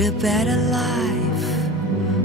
A better life,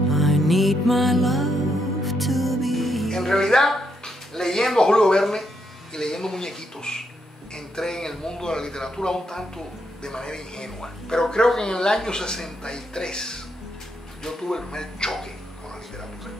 I need my love to be. En realidad, leyendo a Julio Verne y leyendo muñequitos, entré en el mundo de la literatura un tanto de manera ingenua. Pero creo que en el año 63 yo tuve el primer choque con la literatura,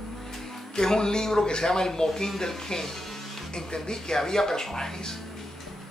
que es un libro que se llama El motín del Ken. Entendí que había personajes,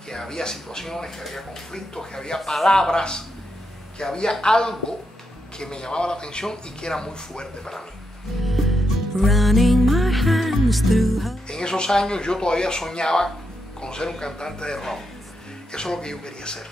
que había situaciones, que había conflictos, que había palabras, que había algo que me llamaba la atención y que era muy fuerte para mí. En esos años yo todavía soñaba con ser un cantante de rock. Eso es lo que yo quería ser.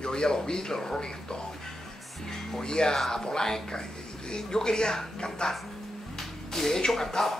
Yo oía los Beatles, los Rolling Stones, oía a Polanca. Yo quería cantar. Y de hecho cantaba.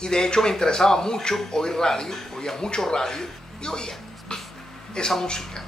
Y de hecho me interesaba mucho oír radio, oía mucho radio y oía esa música.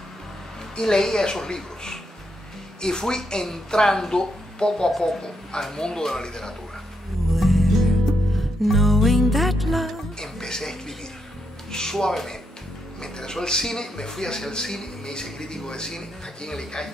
Y leía esos libros. Y fui entrando poco a poco al mundo de la literatura. Empecé a escribir suavemente. Me interesó el cine, me fui hacia el cine, me hice crítico de cine aquí en el ICAI.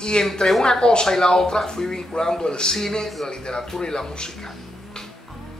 Y entre una cosa y la otra fui vinculando el cine, la literatura y la música.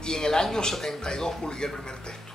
Y en el año 72 publiqué el primer texto.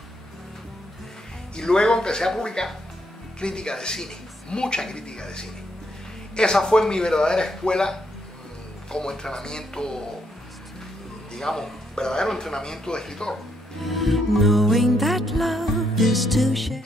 Y luego empecé a publicar crítica de cine, mucha crítica de cine. Esa fue mi verdadera escuela mm, como entrenamiento, digamos, verdadero entrenamiento de escritor.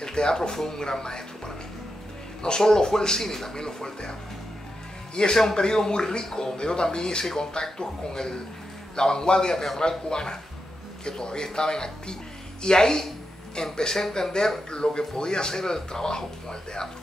El teatro fue un gran maestro para mí. No solo lo fue el cine, también lo fue el teatro. Y ese es un periodo muy rico donde yo también hice contactos con el- la vanguardia teatral cubana, que todavía estaba en activo. Y ahí empecé a entender lo que podía ser el trabajo con el teatro.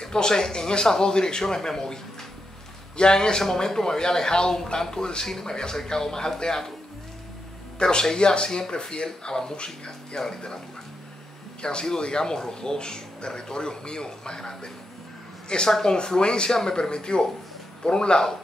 Entonces, en esas dos direcciones me moví. Ya en ese momento me había alejado un tanto del cine, me había acercado más al teatro, pero seguía siempre fiel a la música y a la literatura que han sido, digamos, los dos territorios míos más grandes. Esa confluencia me permitió, por un lado,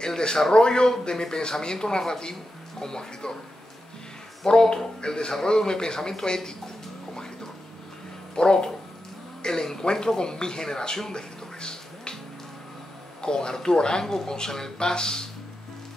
el desarrollo de mi pensamiento narrativo como escritor. Por otro, el desarrollo de mi pensamiento ético como escritor. Por otro, el encuentro con mi generación de escritores. Con Arturo Arango, con Senel Paz,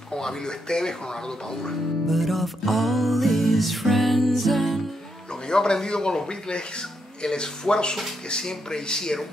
con Abilio Esteves, con Leonardo Padura. But of all these friends and Lo que yo he aprendido con los Beatles es el esfuerzo que siempre hicieron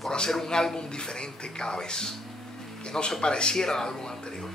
por hacer un álbum diferente cada vez, que no se pareciera al álbum anterior.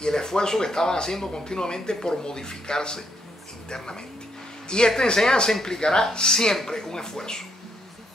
Y el esfuerzo que estaban haciendo continuamente por modificarse internamente. Y esta enseñanza implicará siempre un esfuerzo.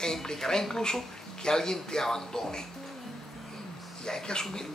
E implicará incluso que alguien te abandone. Y hay que asumirlo.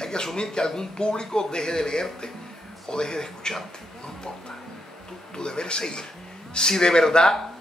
Hay que asumir que algún público deje de leerte o deje de escucharte. No importa. Tu, tu deber es seguir. Si de verdad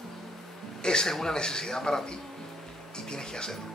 esa es una necesidad para ti y tienes que hacerlo.